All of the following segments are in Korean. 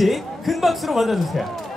씨큰 박수로 맞아주세요.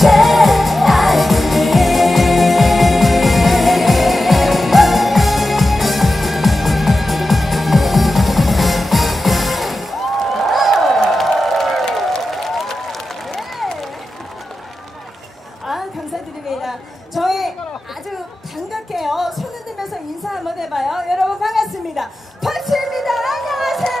감사드립니다. 저희 아주 반갑게요. 손 흔들면서 인사 한번 해봐요. 여러분 반갑습니다. 박수입니다. 안녕하세요.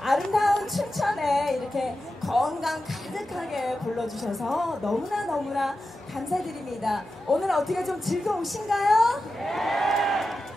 아름다운 춘천에 이렇게 건강 가득하게 불러주셔서 너무나 너무나 감사드립니다. 오늘 어떻게 좀 즐거우신가요?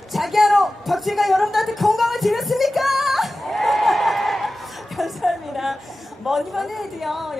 자기야로 박수가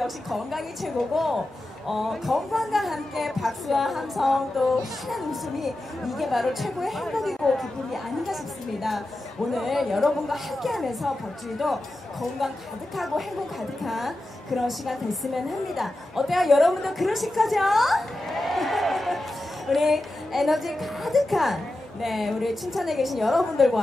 역시 건강이 최고고, 어, 건강과 함께 박수와 함성 또 환한 웃음이 이게 바로 최고의 행복이고 기쁨이 아닌가 싶습니다. 오늘 여러분과 함께하면서 박주희도 건강 가득하고 행복 가득한 그런 시간 됐으면 합니다. 어때요? 여러분도 그러실 거죠? 우리 에너지 가득한 네, 우리 춘천에 계신 여러분들과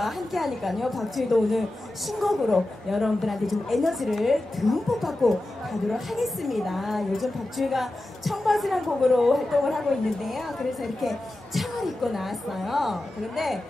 함께 하니까요. 박주희도 오늘 신곡으로 여러분들한테 좀 에너지를 듬뿍 받고 가도록 하겠습니다. 요즘 박주희가 청바지란 곡으로 활동을 하고 있는데요. 그래서 이렇게 청을 입고 나왔어요. 그런데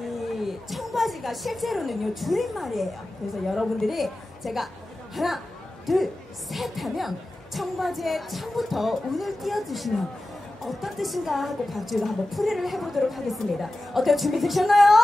이 청바지가 실제로는요, 줄임말이에요. 그래서 여러분들이 제가 하나, 둘, 셋 하면 청바지에 청부터 운을 띄워주시면 어떤 뜻인가 하고 박주희가 한번 풀이를 해보도록 하겠습니다. 어때요? 준비되셨나요?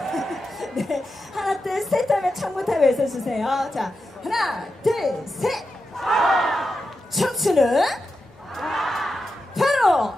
네. 하나, 둘, 셋 하면 창부터 외쳐주세요. 자, 하나, 둘, 셋! 청춘은? 바로!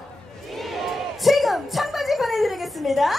지금 청바지 보내드리겠습니다.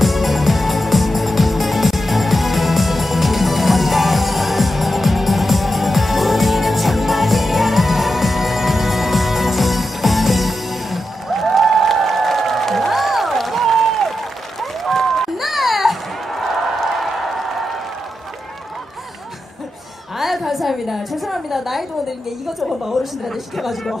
사합니다. 죄송합니다. 나이도 오늘 이게 이것저것 막 어르신들한테 시켜가지고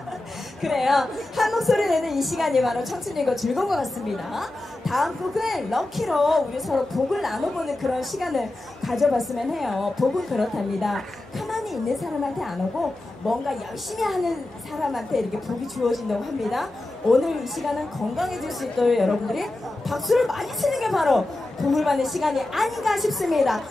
그래요. 한 목소리 내는 이 시간이 바로 청춘이고 즐거운 것 같습니다. 다음 곡은 럭키로 우리 서로 복을 나눠보는 그런 시간을 가져봤으면 해요. 복은 그렇답니다. 가만히 있는 사람한테 안 오고 뭔가 열심히 하는 사람한테 이렇게 복이 주어진다고 합니다. 오늘 이 시간은 건강해질 수 있도록 여러분들이 박수를 많이 치는 게 바로 복을 받는 시간이 아닌가 싶습니다.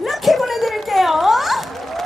럭키 보내드릴게요.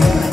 서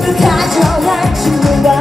가져갈 친구가